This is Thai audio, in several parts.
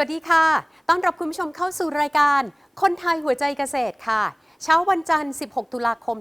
วัสดีค่ะ ต้อนรับคุณผู้ชมเข้าสู่รายการ คนไทยหัวใจเกษตรค่ะ เช้าวันจันทร์ 16 ตุลาคม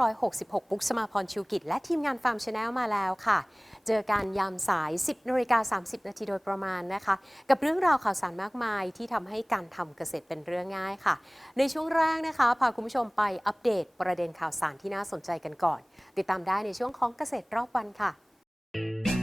2566 ปุ๊กสมาพรชิวกิจ และทีมงานฟาร์มชาแนลมาแล้วค่ะ เจอกันยามสาย 10นาฬิกา30 นาทีโดยประมาณนะคะ กับเรื่องราวข่าวสารมากมายที่ทำให้การทำเกษตรเป็นเรื่องง่ายค่ะ ในช่วงแรกนะคะ พาคุณผู้ชมไปอัปเดตประเด็นข่าวสารที่น่าสนใจกันก่อน ติดตามได้ในช่วงของเกษตรรอบวันค่ะ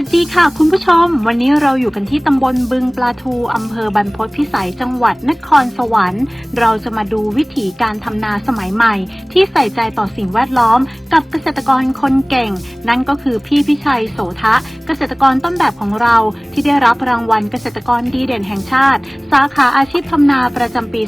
วัสดีค่ะคุณผู้ชม วันนี้เราอยู่กันที่ตำบลบึงปลาทูอำเภอบรรพตพิสัยจังหวัดนครสวรรค์ เราจะมาดูวิถีการทำนาสมัยใหม่ ที่ใส่ใจต่อสิ่งแวดล้อม กับเกษตรกรคนเก่ง นั่นก็คือพี่พิชัยโสทะ เกษตรกรต้นแบบของเรา ที่ได้รับรางวัลเกษตรกรดีเด่นแห่งชาติ สาขาอาชีพทำนาประจำปี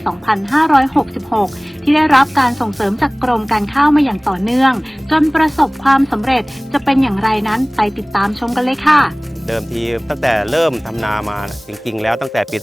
2566 ที่ได้รับการส่งเสริมจากกรมการข้าวมาอย่างต่อเนื่อง จนประสบความสำเร็จจะเป็นอย่างไรนั้นไปติดตามชมกันเลยค่ะ เดิมทีตั้งแต่เริ่มทำนามาจริง ๆ แล้วตั้งแต่ปี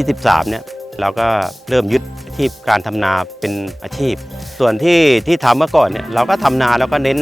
2523 เนี่ยเราก็เริ่มยึดอาชีพการทำนาเป็นอาชีพ ส่วนที่ที่ทำเมื่อก่อนเนี่ยเราก็ทำนาแล้วก็เน้น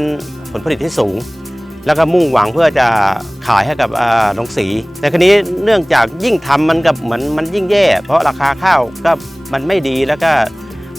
ผลผลิตที่สูง แล้วก็มุ่งหวังเพื่อจะขายให้กับโรงสี แต่ครนี้เนื่องจากยิ่งทำมันกับเหมือนมันยิ่งแย่ เพราะราคาข้าวก็มันไม่ดีแล้วก็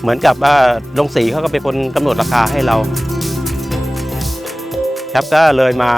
เหมือนกับอ่าโรงสีเขาก็เป็นคนกำหนดราคาให้เราครับก็เลยมา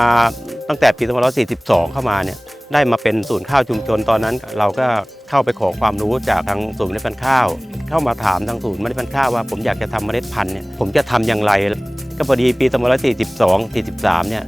ตั้งแต่ปี2542 เข้ามาเนี่ยได้มาเป็นศูนย์ข้าวชุมชนตอนนั้น เราก็เข้าไปขอความรู้จากทางศูนย์เมล็ดพันธุ์ข้าว เข้ามาถามทางศูนย์เมล็ดพันธุ์ข้าวว่าผมอยากจะทำเมล็ดพันธุ์เนี่ยผมจะทำอย่างไร ก็พอดีปี2542 43 เนี่ย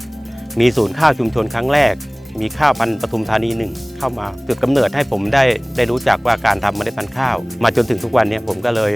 มีศูนย์ข้าวชุมชนครั้งแรก มีข้าวพันธุ์ปทุมธานีหนึ่งเข้ามาจุดกำเนิดให้ผมได้ได้รู้จักว่าการทำเมล็ดพันธุ์ข้าว มาจนถึงทุกวันเนี้ผมก็เลย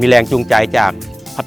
มีแรงจูงใจจาก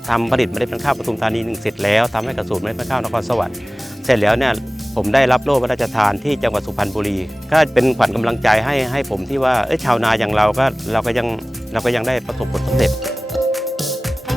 ทำผลิตเมล็ดพันธุ์ข้าวปทุมธานีหนึ่งเสร็จแล้วทำให้กับศูนเมล็ดพันธุ์ข้าวนครสวรรค์เสร็จแล้วเนี่ย ผมได้รับโล่พระราชทานที่จังหวัดสุพรรณบุรีก็เป็นขวัญกำลังใจให้ให้ผมที่ว่าเอ้ยชาวนาอย่างเราก็เราก็ยังเราก็ยังได้ประสบผลสำเร็จ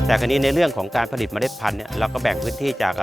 แต่ครนี้ในเรื่องของการผลิตเมล็ดพันธุ์เนี่ยเราก็แบ่งพื้นที่จาก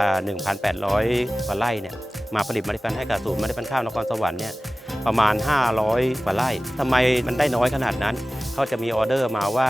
1,800กว่าไร่เนี่ยมาผลิตเมล็ดพันธุ์ให้กับศูนย์เมล็ดพันธุ์ข้าวนครสวรรค์เนี่ยประมาณ 500กว่าไร่ทำไมมันได้น้อยขนาดนั้น เขาจะมีออเดอร์มาว่า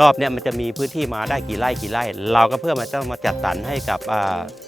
รอบเนี้ยมันจะมีพื้นที่มาได้กี่ไร่กี่ไร่ เราก็เพื่อมาต้องมาจัดสรรให้กับ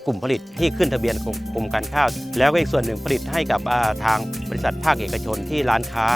กลุ่มผลิตที่ขึ้นทะเบียนกรมการข้าว แล้วก็อีกส่วนหนึ่งผลิตให้กับทางบริษัทภาคเอกชนที่ร้านค้า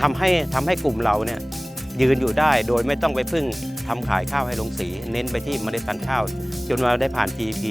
ทำให้ทำให้กลุ่มเราเนี่ยยืนอยู่ได้โดยไม่ต้องไปพึ่งทำขายข้าวให้ลงสีเน้นไปที่เมล็ดพันธุ์ข้าว จนมาได้ผ่าน GP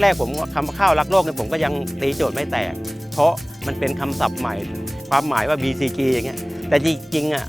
แรกๆผมคำข้าวรักโลกเนี่ยผมก็ยังตีโจทย์ไม่แตก เพราะมันเป็นคำศัพท์ใหม่ ความหมายว่า BCG อย่างเงี้ยแต่จริงๆอะ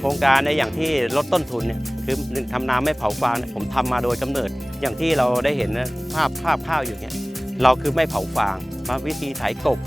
โครงการในอย่างที่ลดต้นทุนเนี่ย คือทำนาไม่เผาฟางผมทำมาโดยกำเนิด อย่างที่เราได้เห็นนะภาพภาพข้าวอยู่เนี่ยเราคือไม่เผาฟางมาวิธีไถกบ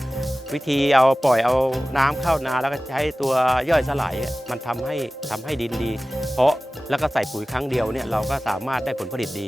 วิธีเอาปล่อยเอาน้ำเข้านาแล้วก็ใช้ตัวย่อยสลายมันทำให้ทำให้ดินดี เพราะแล้วก็ใส่ปุ๋ยครั้งเดียวเนี่ยเราก็สามารถได้ผลผลิตดี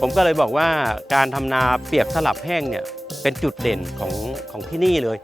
ผมก็เลยบอกว่าการทำนาเปียกสลับแห้งเนี่ยเป็นจุดเด่นของของที่นี่เลย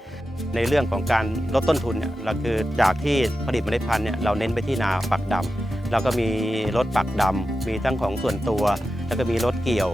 ในเรื่องของการลดต้นทุนเนี่ยเราคือจากที่ผลิตเมล็ดพันธุ์เนี่ยเราเน้นไปที่นาปักดำ เราก็มีรถปักดำมีทั้งของส่วนตัว แล้วก็มีรถเกี่ยว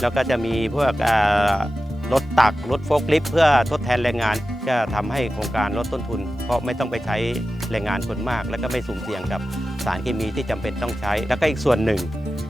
แล้วก็จะมีพวกรถตักรถโฟลคลิฟเพื่อทดแทนแรงงาน จะทำให้โครงการลดต้นทุน เพราะไม่ต้องไปใช้แรงงานคนมาก แล้วก็ไม่สุ่มเสี่ยงกับสารเคมีที่จำเป็นต้องใช้ แล้วก็อีกส่วนหนึ่ง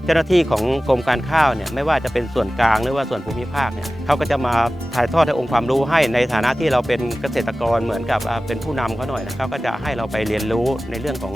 เจ้าหน้าที่ของกรมการข้าวเนี่ยไม่ว่าจะเป็นส่วนกลางหรือว่าส่วนภูมิภาคเนี่ยเขาก็จะมาถ่ายทอดให้องค์ความรู้ให้ในฐานะที่เราเป็นเกษตรกรเหมือนกับเป็นผู้นำเขาหน่อยนะเขาก็จะให้เราไปเรียนรู้ในเรื่องของ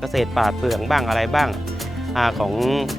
เกษตรป่าเปลืองบ้างอะไรบ้างอของ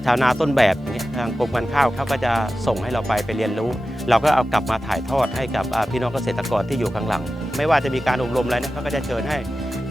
ชาวนาต้นแบบอย่างเงี้ยทางกรมการข้าวเขาก็จะส่งให้เราไปไปเรียนรู้ เราก็เอากลับมาถ่ายทอดให้กับพี่น้องเกษตรกรที่อยู่ข้างหลัง ไม่ว่าจะมีการอบรมอะไรเนี่ยเขาก็จะเชิญให้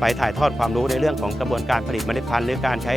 ไปถ่ายทอดความรู้ในเรื่องของกระบวนการผลิตเมล็ดพันธุ์หรือการใช้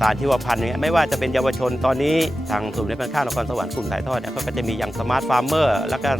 สารชีวพันธุ์เนี่ยไม่ว่าจะเป็นเยาวชนตอนนี้ทางศูนย์เล็ดพันข้าวนครสวรรค์กลุ่มถ่ายทอดเนี่ยเขาก็จะมีอย่างสมาร์ทฟาร์มเมอร์แล้วก็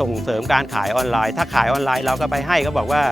ส่งเสริมการขายออนไลน์ ถ้าขายออนไลน์เราก็ไปให้ก็บอกว่า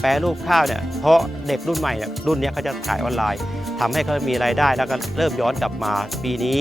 แปรรูปข้าวเนี่ยเพราะเด็กรุ่นใหม่เนี่ยรุ่นนี้เขาจะขายออนไลน์ทำให้เขามีรายได้แล้วก็เริ่มย้อนกลับมาปีนี้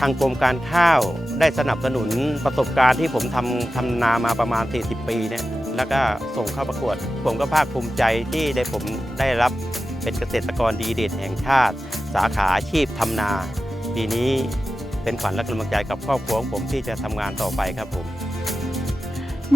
ทางกรมการข้าวได้สนับสนุนประสบการณ์ที่ผมทำทำนามาประมาณ 40 ปีเนี่ยแล้วก็ส่งเข้าประกวด ผมก็ภาคภูมิใจที่ได้ผมได้รับ เป็นเกษตรกรดีเด่นแห่งชาติ สาขาอาชีพทำนา ปีนี้เป็นขวัญและกำลังใจกับครอบครัวของผมที่จะทำงานต่อไปครับผม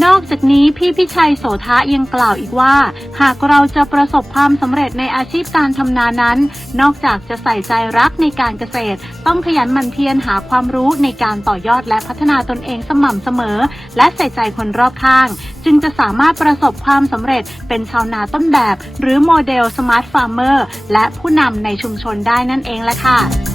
นอกจากนี้พี่พิชัยโสทะยังกล่าวอีกว่า หากเราจะประสบความสำเร็จในอาชีพการทำนานั้น นอกจากจะใส่ใจรักในการเกษตร ต้องขยันหมั่นเพียรหาความรู้ในการต่อยอดและพัฒนาตนเองสม่ำเสมอ และใส่ใจคนรอบข้าง จึงจะสามารถประสบความสำเร็จเป็นชาวนาต้นแบบ หรือโมเดลสมาร์ทฟาร์มเมอร์และผู้นำในชุมชนได้นั่นเองแหละค่ะ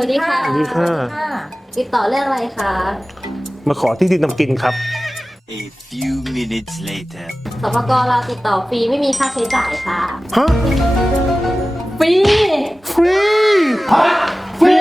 วัสดีค่ะ สวัสดีค่ะ ติดต่อเรื่องอะไรคะ มาขอที่ดินทำกินครับ A few minutes later. สปกเราติดต่อฟรีไม่มีค่าใช้จ่ายค่ะ ฮะ ฟรี ฟรี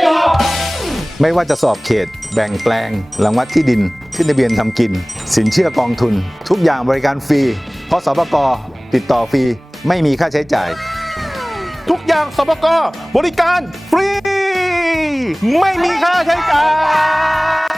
ไม่ว่าจะสอบเขต แบ่งแปลงรังวัดที่ดิน ขึ้นทะเบียนทำกิน สินเชื่อกองทุน ทุกอย่างบริการฟรี เพราะสปกติดต่อฟรี ไม่มีค่าใช้จ่าย ทุกอย่างสปกบริการฟรี ไม่มีค่าใช้จ่าย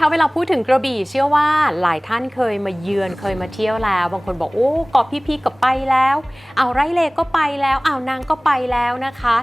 คะเวลาพูดถึงกระบี่เชื่อว่าหลายท่านเคยมาเยือนเคยมาเที่ยวแล้ว บางคนบอกโอ้เกาะพี่พีก็ไปแล้วเอาวไร่เลก็ไปแล้วเอาวนางก็ไปแล้วนะคะ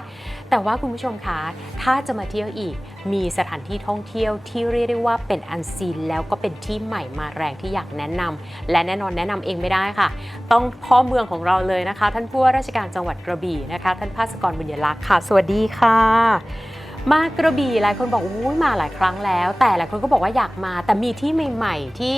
แต่ว่าคุณผู้ชมคะถ้าจะมาเที่ยวอีก มีสถานที่ท่องเที่ยวที่เรียกได้ว่าเป็นอันซีนแล้วก็เป็นที่ใหม่มาแรงที่อยากแนะนำและแน่นอนแนะนำเองไม่ได้ค่ะ ต้องพ่อเมืองของเราเลยนะคะ ท่านผู้ว่าราชการจังหวัดกระบี่นะคะ ท่านภาสกรบุญยลักษณ์ค่ะ สวัสดีค่ะ มากระบี่หลายคนบอกอุ้ยมาหลายครั้งแล้ว แต่หลายคนก็บอกว่าอยากมา แต่มีที่ใหม่ ๆ ที่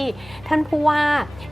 ท่านผู้ว่า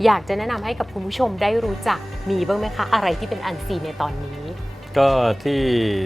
อยากจะแนะนำให้กับคุณผู้ชมได้รู้จักมีบ้างไหมคะ อะไรที่เป็นอันซีนในตอนนี้ ก็ที่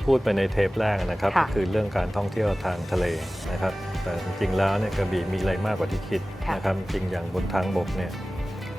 พูดไปในเทปแรกนะครับค่ะก็คือเรื่องการท่องเที่ยวทางทะเลนะครับ แต่จริงๆแล้วเนี่ยกระบี่มีอะไรมากกว่าที่คิดค่ะนะครับจริงอย่างบนทางบกเนี่ย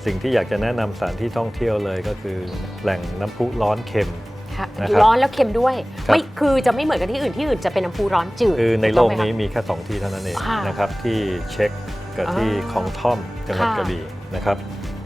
สิ่งที่อยากจะแนะนำสถานที่ท่องเที่ยวเลยก็คือแหล่งน้ำพุร้อนเค็มค่ะ นะครับ ร้อนแล้วเค็มด้วย ครับ ไม่คือจะไม่เหมือนกับที่อื่นที่อื่นจะเป็นน้ำพุร้อนจืดคือในโลกถูต้นี้องไหมคะ มีแค่ 2 ที่เท่านั้นเองค่ะนะครับที่เช็คกับที่อ่าคลองท่อมจังหวัดค่ะ กระบี่นะครับ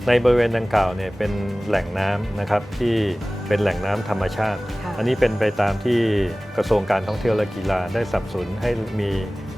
ในบริเวณดังกล่าวเนี่ยเป็นแหล่งน้ำนะครับที่เป็นแหล่งน้ำธรรมชาติ ค่ะ อันนี้เป็นไปตามที่กระทรวงการท่องเที่ยวและกีฬาได้สนับสนุนให้มี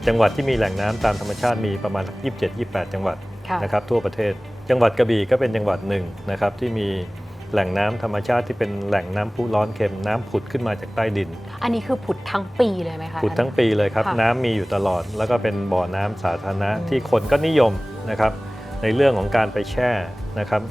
จังหวัดที่มีแหล่งน้ำตามธรรมชาติมีประมาณ27-28 จังหวัดค่ะ นะครับทั่วประเทศ จังหวัดกระบี่ก็เป็นจังหวัดหนึ่งนะครับที่มี แหล่งน้ำธรรมชาติที่เป็นแหล่งน้ำพุร้อนเค็มน้ำผุดขึ้นมาจากใต้ดิน อันนี้คือผุดทั้งปีเลยไหมคะ ผุดทั้งปีเลยครับ ค่ะน้ำมีอยู่ตลอด แล้วก็เป็นบ่อน้ำสาธารณะอืม ที่คนก็นิยมนะครับ ในเรื่องของการไปแช่นะครับ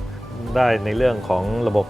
ได้ในเรื่องของระบบ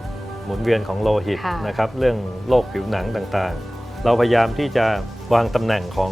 หมุนเวียนของโลหิตค่ะ นะครับ เรื่องโรคผิวหนังต่างๆ เราพยายามที่จะวางตำแหน่งของ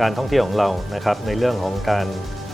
การท่องเที่ยวของเรานะครับ ในเรื่องของการ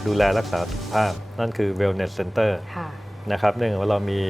ดูแลรักษาสุขภาพ นั่นคือ wellness center ค่ะ นะครับเนื่องจากว่าเรามี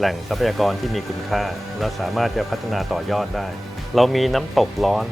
แหล่งทรัพยากรที่มีคุณค่า และสามารถจะพัฒนาต่อยอดได้ เรามีน้ำตกร้อน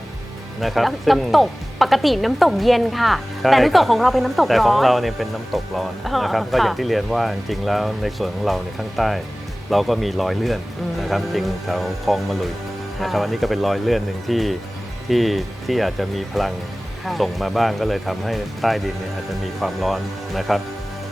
นะครับน้ำซึ่งน้ำตกปกติน้ำตกเย็นค่ะใช่แต่น้ำตครักบของเราเป็นน้ำตกแต่ร้ขอองนเราเนี่ยเป็นน้ำตกร้อนอ๋อนะครับค่ะก็อย่างที่เรียนว่าจริงๆแล้วในส่วนของเราเนี่ยข้างใต้ เราก็มีรอยเลื่อนอืมนะครับจริงแถวคลองมะลุยนะครับค่ะอันนี้ก็เป็นรอยเลื่อนหนึ่งที่ที่ที่อาจจะมีพลังค่ะส่งมาบ้างก็เลยทำให้ใต้ดินเนี่ยอาจจะมีความร้อนนะครับ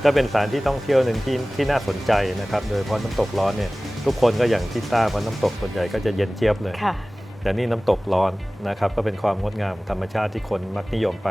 ก็เป็นสถานที่ท่องเที่ยวหนึ่งที่ที่น่าสนใจนะครับ โดยเฉพาะน้ำตกร้อนเนี่ยทุกคนก็อย่างที่ทราบว่าน้ำตกส่วนใหญ่ก็จะเย็นเจี๊ยบเลยค่ะแต่นี่น้ำตกร้อนนะครับก็เป็นความงดงามของธรรมชาติที่คนมักนิยมไป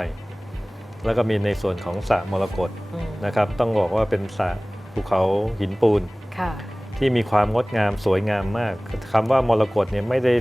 แล้วก็มีในส่วนของสระมรกตอืมนะครับต้องบอกว่าเป็นสระภูเขาหินปูนค่ะที่มีความงดงามสวยงามมากคำว่ามรกตเนี่ยไม่ได้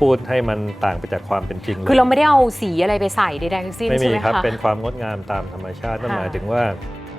พพูดให้มันต่างไปจากความเป็นจริงลยคือเราไม่ได้เอาสีอะไรไปใส่ใดๆทั้งสิ้นไม่ใช่มีไหมครับคะเป็นความงดงามตามธรรมชาตินั่นค่ะหมายถึงว่า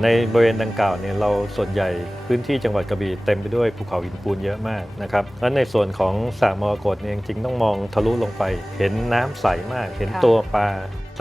ในบริเวณดังกล่าวเนี่ยเราส่วนใหญ่พื้นที่จังหวัดกระบี่เต็มไปด้วยภูเขาหินปูนเยอะมากนะครับและในส่วนของสระมรกตเนี่ยจริงๆต้องมองทะลุลงไป เห็นน้ำใสมาก เห็นตัวปลา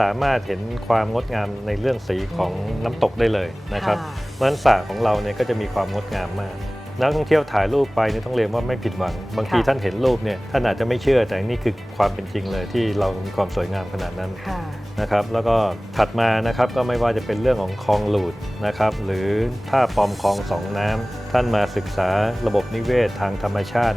สามารถเห็นความงดงามในเรื่องสีของน้ำตกได้เลยนะครับค่ะเพราะฉะนั้นสระของเราเนี่ยก็จะมีความงดงามมาก นักท่องเที่ยวถ่ายรูปไปเนี่ยต้องเรียนว่าไม่ผิดหวัง บางทีค่ะท่านเห็นรูปเนี่ยท่านอาจจะไม่เชื่อแต่นี่คือความเป็นจริงเลยที่เรามีความสวยงามขนาดนั้นค่ะนะครับแล้วก็ถัดมานะครับก็ไม่ว่าจะเป็นเรื่องของคลองหลูดนะครับหรือท่าปอมคลองสองน้ำท่านมาศึกษาระบบนิเวศทางธรรมชาติ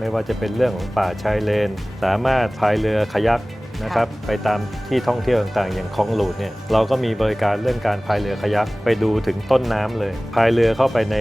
ไม่ว่าจะเป็นเรื่องของป่าชายเลน สามารถพายเรือคายัก นะครับไปตามที่ท่องเที่ยวต่างๆ อย่างคลองหลูดเนี่ยเราก็มีบริการเรื่องการพายเรือคายักไปดูถึงต้นน้ำเลยพายเรือเข้าไปใน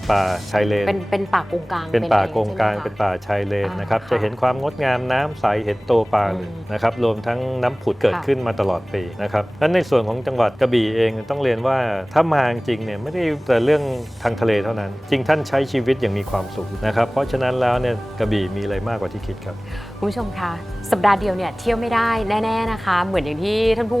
ป่าชายเลน เป็นเป็นป่ากงกลาง เป็นป่าอะโกงกลางใช่ไหมคะเป็นป่าชายเลนนะครับอ่าจะเห็นความงดงามน้ำใสเห็นโตวปลาเลยอืมนะครับรวมทั้งน้ำผุดเกิดค่ะขึ้นมาตลอดปีนะครับและในส่วนของจังหวัดกระบี่เองต้องเรียนว่าถ้ามาจริงๆเนี่ยไม่ได้แต่เรื่องทางทะเลเท่านั้น จริงท่านใช้ชีวิตอย่างมีความสุขนะครับเพราะฉะนั้นแล้วเนี่ยกระบี่มีอะไรมากกว่าที่คิดครับคุณผู้ชมคะสัปดาห์เดียวเนี่ยเที่ยวไม่ได้แน่ๆนะคะ เหมือนอย่างที่ท่านผู้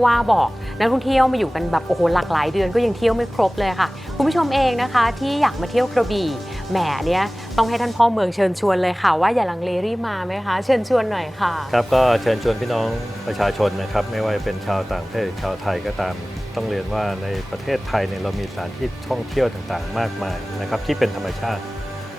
ว่าบอกนักท่องเที่ยวมาอยู่กันแบบโอ้โหหลากหลายเดือนก็ยังเที่ยวไม่ครบเลยค่ะ คุณผู้ชมเองนะคะ ที่อยากมาเที่ยวกระบี่แหมเนี่ยต้องให้ท่านพ่อเมืองเชิญชวนเลยค่ะ ว่าอย่าลังเลรีบมาไหมคะ เชิญชวนหน่อยค่ะ ครับก็เชิญชวนพี่น้องประชาชนนะครับ ไม่ว่าจะเป็นชาวต่างประเทศชาวไทยก็ตาม ต้องเรียนว่าในประเทศไทยเนี่ยเรามีสถานที่ท่องเที่ยวต่างๆ มากมายนะครับที่เป็นธรรมชาติ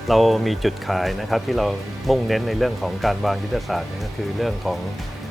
เรามีจุดขายนะครับที่เรามุ่งเน้นในเรื่องของการวางยุทธศาสตร์เนี่ยก็คือเรื่องของ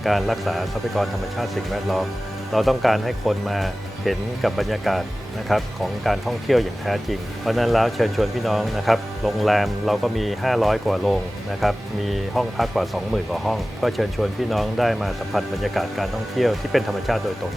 การรักษาทรัพยากรธรรมชาติสิ่งแวดล้อม เราต้องการให้คนมาเห็นกับบรรยากาศนะครับของการท่องเที่ยวอย่างแท้จริง เพราะนั้นแล้วเชิญชวนพี่น้องนะครับโรงแรมเราก็มี 500 กว่าโรงนะครับมีห้องพักกว่า 20,000 กว่าห้อง ก็เชิญชวนพี่น้องได้มาสัมผัสบรรยากาศการท่องเที่ยวที่เป็นธรรมชาติโดยตรง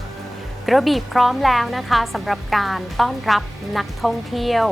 กระบี่พร้อมแล้วนะคะสำหรับการต้อนรับนักท่องเที่ยว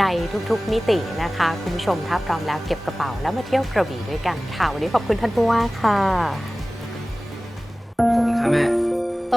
ในทุกๆมิตินะคะ คุณผู้ชมถ้าพร้อมแล้วเก็บกระเป๋าแล้วมาเที่ยวกระบี่ด้วยกันค่ะวันนี้ขอบคุณท่านผู้ว่าค่ะ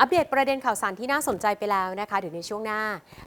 อัปเดตประเด็นข่าวสารที่น่าสนใจไปแล้วนะคะเดี๋ยวในช่วงหน้า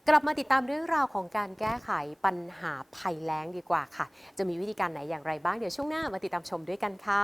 กลับมาติดตามเรื่องราวของการแก้ไขปัญหาภัยแล้งดีกว่าค่ะ จะมีวิธีการไหนอย่างไรบ้างเดี๋ยวช่วงหน้ามาติดตามชมด้วยกันค่ะ